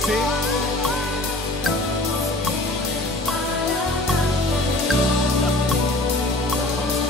Party.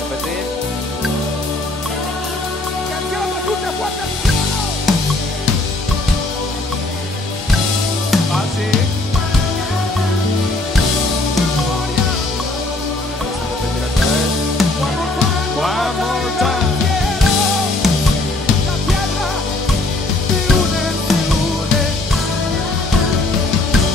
Repetir. Cantiamo tutte e quattro.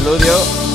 El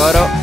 Coro.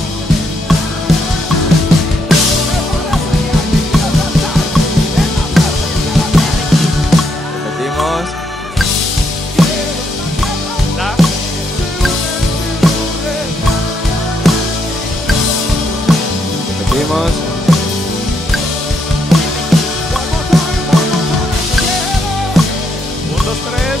Un, dos, tres.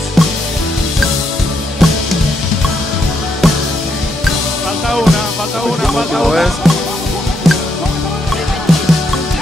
Falta una, falta una, Repetimos falta una. vez.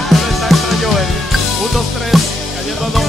¿Dónde está entra Joel? Un, dos, tres. Cayendo dos.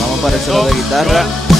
Vamos para el solo de guitarra.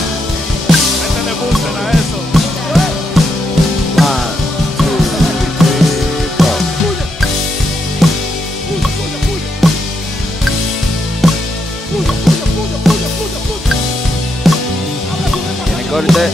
Corte.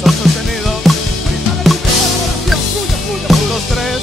Sol sostenido. Un, dos, tres.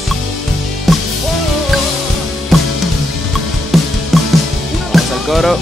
Vamos al coro.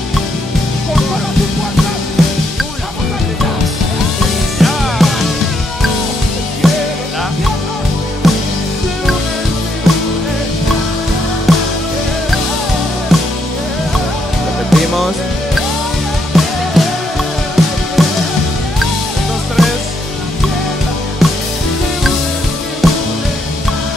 Repetimos.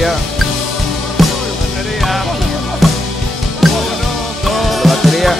Batería. Batería.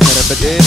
A repetir.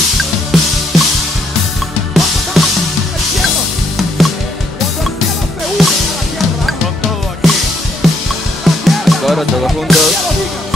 Todos juntos.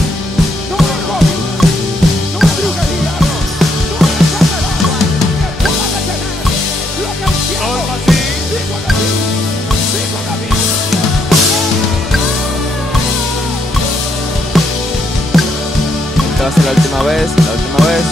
esta va a ser la última vez, la última vez.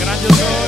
Gracias.